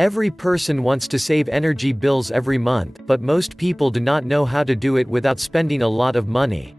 Every person wants to save energy bills every month, but most people do not know how to do it without spending a lot of money.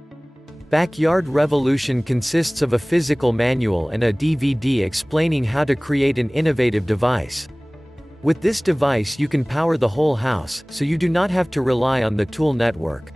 Backyard Revolution consists of a physical manual and a DVD explaining how to create an innovative device. With this device you can power the whole house, so you do not have to rely on the tool network.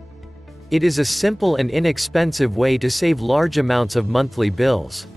It is a simple and inexpensive way to save large amounts of monthly bills.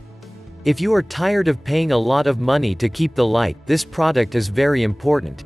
If you are tired of paying a lot of money to keep the light, this product is very important.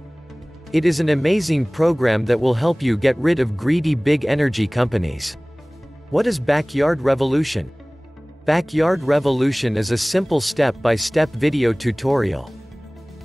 It is an amazing program that will help you get rid of greedy big energy companies. What is Backyard Revolution? Backyard Revolution is a simple step-by-step -step video tutorial.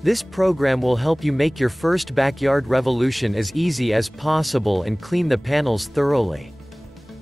This program will help you make your first backyard revolution as easy as possible and clean the panels thoroughly.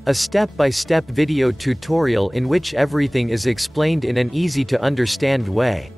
A step-by-step -step video tutorial in which everything is explained in an easy-to-understand way.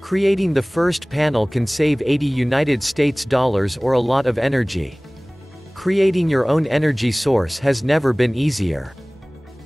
Creating the first panel can save 80 United States dollars or a lot of energy. Creating your own energy source has never been easier.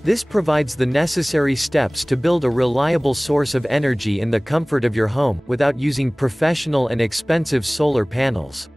This provides the necessary steps to build a reliable source of energy in the comfort of your home, without using professional and expensive solar panels.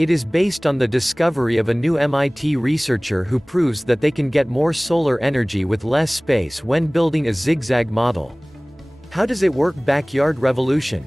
It is based on the discovery of a new MIT researcher who proves that they can get more solar energy with less space when building a zigzag model. How does it work Backyard Revolution?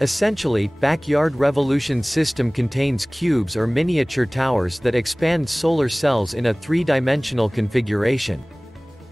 Essentially, Backyard Revolution system contains cubes or miniature towers that expand solar cells in a three-dimensional configuration.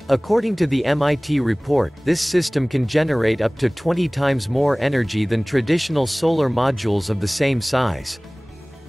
According to the MIT report, this system can generate up to 20 times more energy than traditional solar modules of the same size.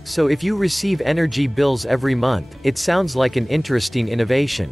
So if you receive energy bills every month, it sounds like an interesting innovation.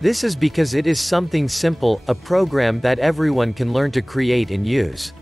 This is because it is something simple, a program that everyone can learn to create and use.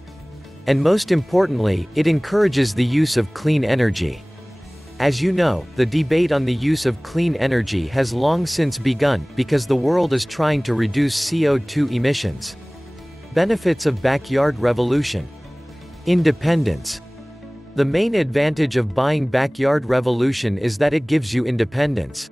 And most importantly, it encourages the use of clean energy. As you know, the debate on the use of clean energy has long since begun, because the world is trying to reduce CO2 emissions. Benefits of Backyard Revolution Independence the main advantage of buying Backyard Revolution is that it gives you independence.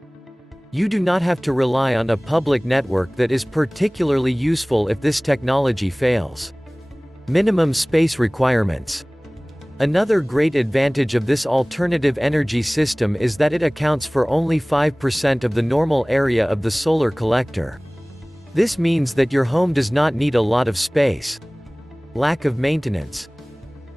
You do not have to rely on a public network that is particularly useful if this technology fails. Minimum space requirements. Another great advantage of this alternative energy system is that it accounts for only 5% of the normal area of the solar collector. This means that your home does not need a lot of space. Lack of maintenance.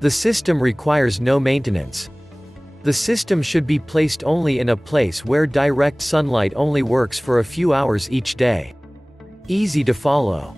The system requires no maintenance. The system should be placed only in a place where direct sunlight only works for a few hours each day. Easy to follow.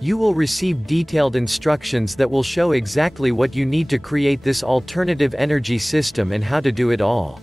You will receive detailed instructions that will show exactly what you need to create this alternative energy system and how to do it all.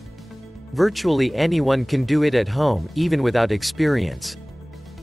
Virtually anyone can do it at home, even without experience.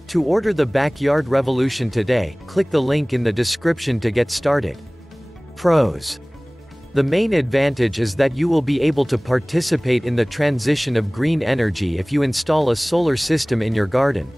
To order the Backyard Revolution today, click the link in the description to get started. Pros. The main advantage is that you will be able to participate in the transition of green energy if you install a solar system in your garden.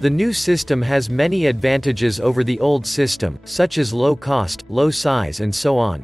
The new system has many advantages over the old system, such as low cost, low size and so on.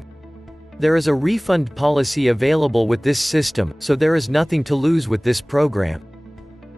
There is a refund policy available with this system, so there is nothing to lose with this program.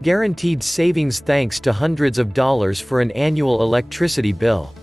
Guaranteed savings thanks to hundreds of dollars for an annual electricity bill.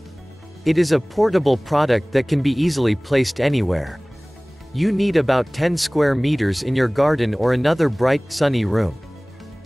It is a portable product that can be easily placed anywhere. You need about 10 square meters in your garden or another bright, sunny room.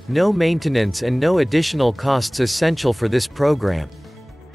No maintenance and no additional costs essential for this program.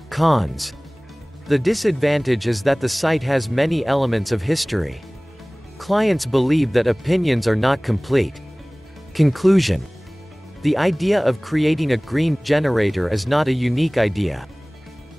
Cons. The disadvantage is that the site has many elements of history. Clients believe that opinions are not complete. Conclusion. The idea of creating a green generator is not a unique idea.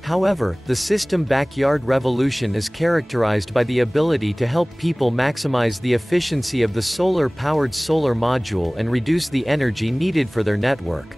However, the system backyard revolution is characterized by the ability to help people maximize the efficiency of the solar-powered solar module and reduce the energy needed for their network.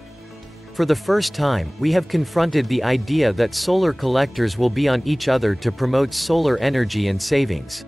For the first time, we have confronted the idea that solar collectors will be on each other to promote solar energy and savings.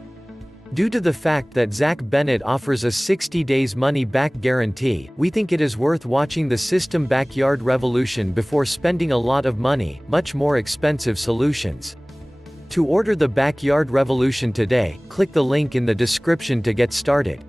Due to the fact that Zach Bennett offers a 60 days money back guarantee, we think it is worth watching the system backyard revolution before spending a lot of money, much more expensive solutions. To order the backyard revolution today, click the link in the description to get started.